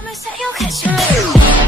Promise that you'll catch me.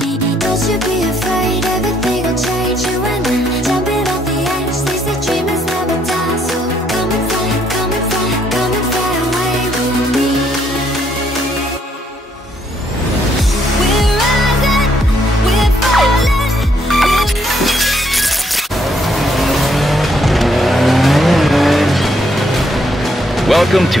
Welcome to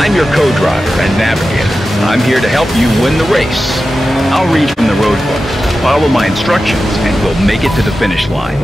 I'm your co-driver and navigator. I'm here to help you win the race. I'll read from the road book, follow my instructions, and we'll make it to the finish line.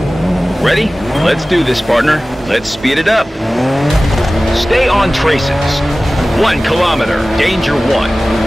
Ready? Let's do this, partner. Let's speed it up. Stay on traces. One kilometer, danger one.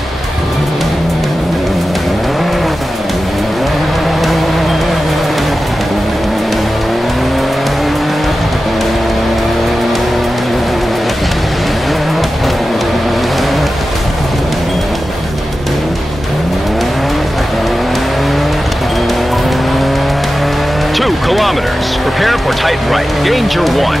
Two kilometers. Prepare for tight right. Danger one.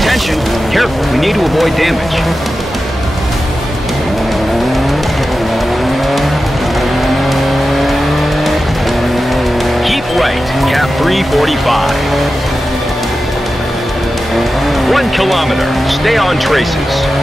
Attention! Careful, we need to avoid damage. Keep right, cap 345. One kilometer. Stay on traces.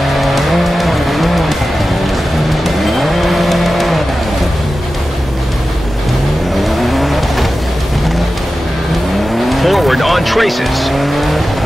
On traces.